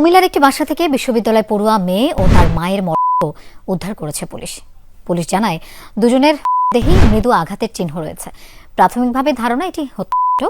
কুমিল্লার একটি বাসা থেকে বিশ্ববিদ্যালয় পড়ুয়া মেয়ে ও তার মায়ের মরদেহ উদ্ধার করেছে পুলিশ। পুলিশ জানায়, দুজনের দেহেই মৃদু আঘাতের চিহ্ন রয়েছে। প্রাথমিকভাবে ধারণা এটি হত্যা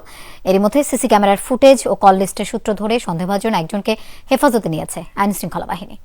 এরই মধ্যে সিসি ক্যামেরার ফুটেজ ও কল লিস্টের সূত্র ধরে সন্দেহভাজন একজনকে হেফাজতে নিয়েছে আইন শৃঙ্খলা বাহিনী।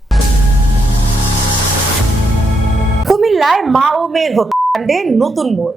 কুমিল্লায় মা ও মেয়ের হত্যাকাণ্ডে নতুন মোড়।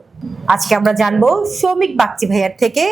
আজকে আমরা জানব শ্রমিক বাগচি ভাইয়ার থেকে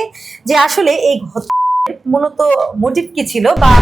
যে আসলে এই হত্যার মূলত মোটিভ কি ছিল বা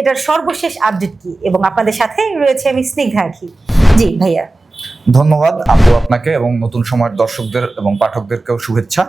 এটার সর্বশেষ আপডেট কি? এবং আপনাদের সাথে রয়েছে আমি স্নিগ্ধা কি জি, ভাইয়া। ধন্যবাদ আপু আপনাকে এবং নতুন সময়ের দর্শকদের এবং পাঠকদেরকেও শুভেচ্ছা।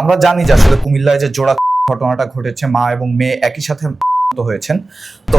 আমরা জানি যে আসলে কুমিল্লায় যে জোড়া ঘটনাটা ঘটেছে, মা এবং মেয়ে একই সাথে হয়েছেন। তো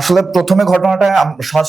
আসলে প্রথমে ঘটনাটা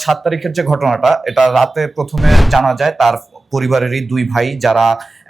সাত তারিখের যে ঘটনাটা, এটা রাতে প্রথমে জানা যায় তার পরিবারেরই দুই ভাই যারা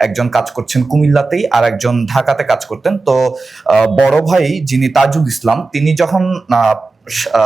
একজন কাজ করছেন কুমিল্লাতেই আর একজন ঢাকাতে কাজ করতেন। তো বড় ভাই যিনি তাজুল ইসলাম, তিনি যখন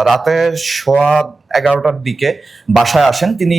রাতে সোয়া এগারোটার দিকে বাসায় আসেন। তিনি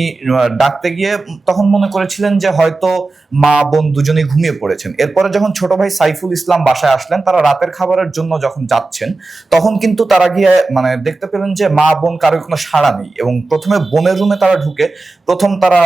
ডাকতে গিয়ে তখন মনে করেছিলেন যে হয়তো মা, বোন দুজনেই ঘুমিয়ে পড়েছেন। এরপরে যখন ছোট ভাই সাইফুল ইসলাম বাসায় আসলেন, তারা রাতের খাবারের জন্য যখন যাচ্ছেন, তখন কিন্তু তারা গিয়ে মানে দেখতে পেলেন যে মা, বোন কারোর কোনো সাড়া নেই এবং প্রথমে বোনের রুমে তারা ঢুকে প্রথম তারা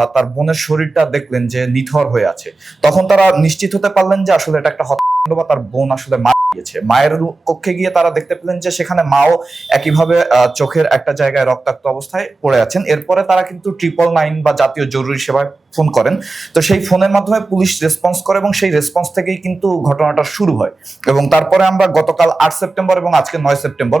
তার বোনের শরীরটা দেখলেন যে নিথর হয়ে আছে। তখন তারা নিশ্চিত হতে পারলেন যে আসলে এটা একটা হত্যাকাণ্ড বা তার বোন আসলে গিয়েছে। মায়ের কক্ষে গিয়ে তারা দেখতে পেলেন যে সেখানে মাও একইভাবে চোখের একটা জায়গায় রক্তাক্ত অবস্থায় পড়ে আছেন। এরপরে তারা কিন্তু ট্রিপল নাইন বা জাতীয় জরুরি সেবায় ফোন করেন। তো সেই ফোনের মাধ্যমে পুলিশ রেসপন্স করে এবং সেই রেসপন্স থেকেই কিন্তু ঘটনাটা শুরু হয়। এবং তারপরে আমরা গতকাল আট সেপ্টেম্বর এবং আজকে নয় সেপ্টেম্বর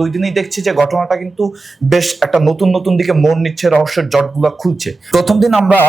দুই দিনেই দেখছি যে ঘটনাটা কিন্তু বেশ একটা নতুন নতুন দিকে মোড় নিচ্ছে, রহস্যের জটগুলো খুলছে। প্রথম দিন আমরা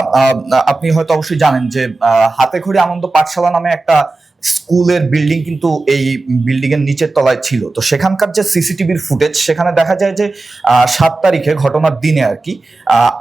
আপনি হয়তো অবশ্যই জানেন যে হাতে খড়ি আনন্দ পাঠশালা নামে একটা স্কুলের বিল্ডিং কিন্তু এই বিল্ডিং এর নিচের তলায় ছিল। তো সেখানকার যে সিসিটিভির ফুটেজ সেখানে দেখা যায় যে সাত তারিখে ঘটনার দিনে আর কি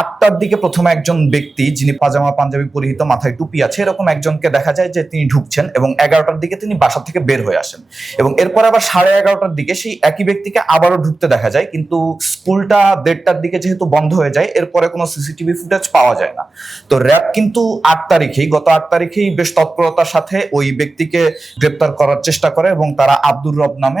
আটটার দিকে প্রথমে একজন ব্যক্তি, যিনি পাজামা, পাঞ্জাবি পরিহিত, মাথায় টুপি আছে, এরকম একজনকে দেখা যায় যে তিনি ঢুকছেন এবং এগারোটার দিকে তিনি বাসা থেকে বের হয়ে আসেন। এবং এরপর আবার সাড়ে এগারোটার দিকে সেই একই ব্যক্তিকে আবারও ঢুকতে দেখা যায়, কিন্তু স্কুলটা দেড়টার দিকে যেহেতু বন্ধ হয়ে যায়, এরপরে কোনো সিসিটিভি ফুটেজ পাওয়া যায় না। তো র্যাব কিন্তু আট তারিখেই, গত আট তারিখেই বেশ তৎপরতার সাথে ওই ব্যক্তিকে গ্রেপ্তার করার চেষ্টা করে এবং তারা আব্দুর রব নামে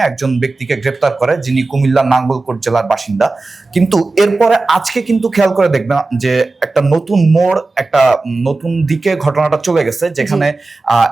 একজন ব্যক্তিকে গ্রেপ্তার করে যিনি কুমিল্লার নাঙ্গলকোট জেলার বাসিন্দা। কিন্তু এরপরে আজকে কিন্তু খেয়াল করে দেখবেন যে একটা নতুন মোড় একটা নতুন দিকে ঘটনাটা চলে গেছে যেখানে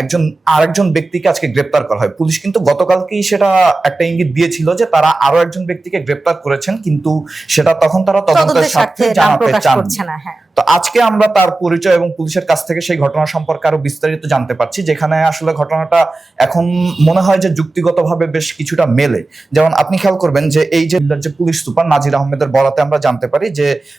একজন আরেকজন ব্যক্তিকে আজকে গ্রেপ্তার করা হয়। পুলিশ কিন্তু গতকালকেই সেটা একটা ইঙ্গিত দিয়েছিল যে তারা আরও একজন ব্যক্তিকে গ্রেপ্তার করেছেন কিন্তু সেটা তখন তারা তদন্তের স্বার্থে জানাতে চান হ্যাঁ। তো আজকে আমরা তার পরিচয় এবং পুলিশের কাছ থেকে সেই ঘটনা সম্পর্কে আরও বিস্তারিত জানতে পারছি যেখানে আসলে ঘটনাটা এখন মনে হয় যে যুক্তিগতভাবে বেশ কিছুটা মেলে। যেমন আপনি খেয়াল করবেন যে এই যে যে পুলিশ সুপার নাজির আহমেদের বলাতে আমরা জানতে পারি যে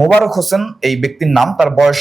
মোবারক হোসেন এই ব্যক্তির নাম, তার বয়স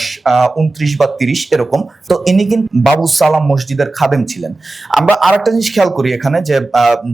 উনত্রিশ বা তিরিশ এরকম। তো ইনি কিন্তু বাবু সালাম মসজিদের খাদেম ছিলেন। আমরা আরেকটা জিনিস খেয়াল করি এখানে যে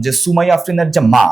যে সুমাই আফরিনের যে মা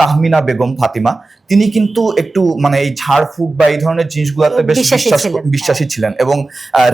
তাহমিনা বেগম ফাতিমা। তিনি কিন্তু একটু মানে এই ঝাড়ফুঁক বা এই ধরনের জিনিসগুলোতে বেশ বিশ্বাসী বিশ্বাস ছিলেন, বিশ্বাসী ছিলেন এবং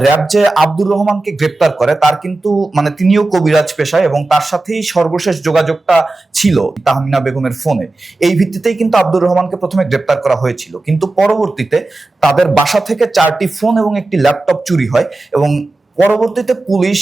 র্যাব যে আব্দুর রহমানকে গ্রেপ্তার করে তার কিন্তু মানে তিনিও কবিরাজ পেশায় এবং তার সাথেই সর্বশেষ যোগাযোগটা ছিল তাহমিনা বেগমের ফোনে। এই ভিত্তিতেই কিন্তু আব্দুর রহমানকে প্রথমে গ্রেপ্তার করা হয়েছিল। কিন্তু পরবর্তীতে তাদের বাসা থেকে চারটি ফোন এবং একটি ল্যাপটপ চুরি হয় এবং পরবর্তীতে পুলিশ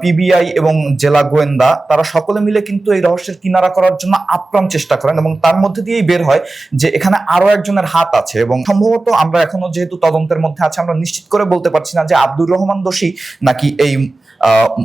পিবিআই এবং জেলা গোয়েন্দা তারা সকলে মিলে কিন্তু এই রহস্যের কিনারা করার জন্য আপ্রাণ চেষ্টা করেন এবং তার মধ্যে দিয়েই বের হয় যে এখানে আরও একজনের হাত আছে এবং সম্ভবত আমরা এখনও যেহেতু তদন্তের মধ্যে আছে আমরা নিশ্চিত করে বলতে পারছি না যে আব্দুর রহমান দোষী নাকি এই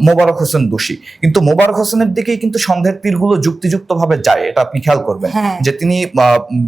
মোবারক হোসেন দোষী কিন্তু মোবারক হোসেনের দিকেই কিন্তু সন্দেহের তীরগুলো যুক্তিযুক্ত ভাবে যায় এটা আপনি খেয়াল করবেন হ্যাঁ। যে তিনি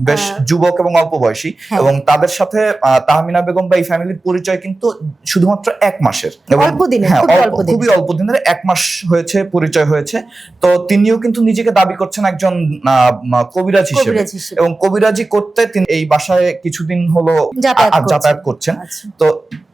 বেশ যুবক এবং অল্প বয়সী হ্যাঁ। এবং তাদের সাথে তাহমিনা বেগম বা এই ফ্যামিলির পরিচয় কিন্তু শুধুমাত্র এক মাসের এবং দিনের, হ্যাঁ, খুবই অল্প- দিনের। খুবই অল্প দিনের এক মাস হয়েছে পরিচয় হয়েছে তো তিনিও কিন্তু নিজেকে দাবি করছেন একজন আহ, কবিরাজ হিসেবে এবং কবিরাজি করতে তিনি এই বাসায় কিছুদিন হলো যাতায়াত করছেন। করছেন আচ্ছা। তো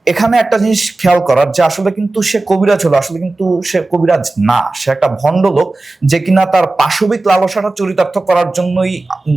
এখানে একটা জিনিস খেয়াল করার যে আসলে কিন্তু সে কবিরাজ হলো আসলে কিন্তু সে কবিরাজ না সে একটা ভণ্ড লোক যে কিনা তার পাশবিক লালসাটা চরিতার্থ করার জন্যই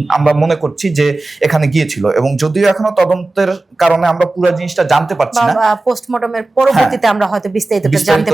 আমরা মনে করছি যে এখানে গিয়েছিল। এবং যদিও এখনও তদন্তের কারণে আমরা পুরো জিনিসটা জানতে পারছি না। পোস্টমর্টমের পরবর্তীতে আমরা হয়তো বিস্তারিত জানতে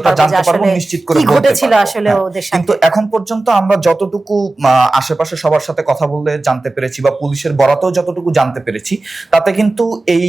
পারব নিশ্চিত করে ঘটেছিল আসলে হ্যাঁ। ওদের কিন্তু এখন পর্যন্ত আমরা যতটুকু আশেপাশে সবার সাথে কথা বললে জানতে পেরেছি বা পুলিশের বরাতেও যতটুকু জানতে পেরেছি তাতে কিন্তু এই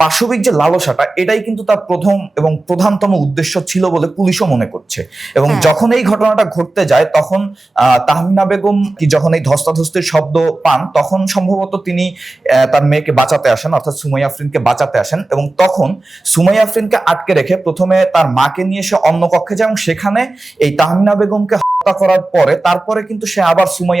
পাশবিক যে লালসাটা এটাই কিন্তু তার প্রথম এবং প্রধানতম উদ্দেশ্য ছিল বলে পুলিশও মনে করছে এবং হ্যাঁ। যখন এই ঘটনাটা ঘটতে যায় তখন আহ, তাহমিনা বেগম কি যখন এই ধস্তাধস্তির শব্দ পান তখন সম্ভবত তিনি আহ, তার মেয়েকে বাঁচাতে আসেন অর্থাৎ সুমাইয়া আফরিনকে বাঁচাতে আসেন এবং তখন সুমাইয়া আফরিনকে আটকে রেখে প্রথমে তার মাকে নিয়ে সে অন্য কক্ষে যায় এবং সেখানে এই তাহমিনা বেগমকে হত্যা করার পরে তারপরে কিন্তু সে আবার সুমাই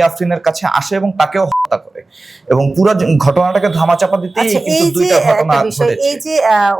আফরিনের কাছে আসে এবং তাকেও হত্যা করে এবং পুরো ঘটনাটাকে ধামাচাপা দিতে আচ্ছা কিন্তু এই যে দুইটা ঘটনা ঘটেছে এই যে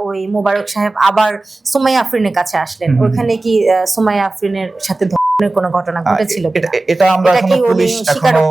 ওই মোবারক সাহেব আবার সুমাইয়া আফরিনের কাছে আসলেন। ওখানে কি আহ, সুমাইয়া আফরিনের সাথে কোনো ঘটনা ঘটেছিল এটা আমরা এখনও পুলিশ এখনও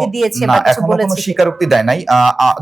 না এখনও কোনো স্বীকারোক্তি দেয় নাই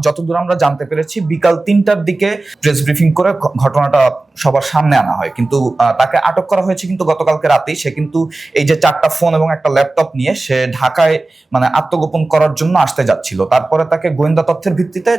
যতদূর আমরা জানতে পেরেছি বিকাল তিনটার দিকে প্রেস ব্রিফিং করে ঘটনাটা সবার সামনে আনা হয়। কিন্তু তাকে আটক করা হয়েছে কিন্তু গতকালকে রাতেই। সে কিন্তু এই যে চারটা ফোন এবং একটা ল্যাপটপ নিয়ে সে ঢাকায় মানে আত্মগোপন করার জন্য আসতে যাচ্ছিল। তারপরে তাকে গোয়েন্দা তথ্যের ভিত্তিতে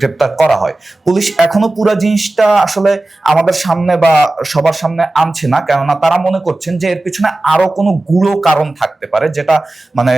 গ্রেপ্তার করা হয়। পুলিশ এখনও পুরো জিনিসটা আসলে আমাদের সামনে বা সবার সামনে আনছে না। কেননা তারা মনে করছেন যে এর পিছনে আরও কোনো গুঁড়ো কারণ থাকতে পারে, যেটা মানে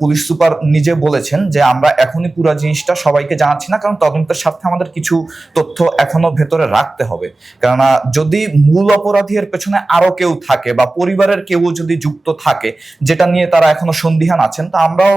পুলিশ সুপার নিজে বলেছেন যে আমরা এখনই পুরো জিনিসটা সবাইকে জানাচ্ছি না, কারণ তদন্তের স্বার্থে আমাদের কিছু তথ্য এখনও ভেতরে রাখতে হবে। কেননা যদি মূল অপরাধীর পেছনে আরও কেউ থাকে বা পরিবারের কেউ যদি যুক্ত থাকে, যেটা নিয়ে তারা এখনও সন্দিহান আছেন, তা আমরাও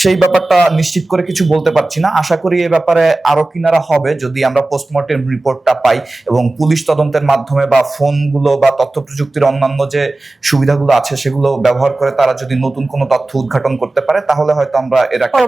সেই ব্যাপারটা নিশ্চিত করে কিছু বলতে পারছি না। আশা করি এ ব্যাপারে আরও কিনারা হবে, যদি আমরা পোস্টমর্টেম রিপোর্টটা পাই এবং পুলিশ তদন্তের মাধ্যমে বা ফোনগুলো বা তথ্য প্রযুক্তির অন্যান্য যে সুবিধাগুলো আছে সেগুলো ব্যবহার করে তারা যদি নতুন কোনো তথ্য উদ্ঘাটন করতে পারে তাহলে হয়তো আমরা এর একটা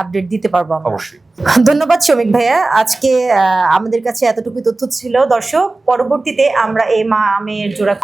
আপডেট দিতে পারব অবশ্যই। ধন্যবাদ শ্রমিক ভাইয়া। আজকে আমাদের কাছে এতটুকু তথ্য ছিল। দর্শক পরবর্তীতে আমরা এই মা আমের জোড়া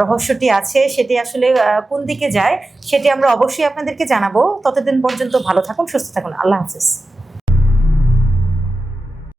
রহস্যটি আছে সেটি আসলে কোন দিকে যায় সেটি আমরা অবশ্যই আপনাদেরকে জানাব। ততদিন পর্যন্ত ভালো থাকুন সুস্থ থাকুন। আল্লাহ হাফিজ।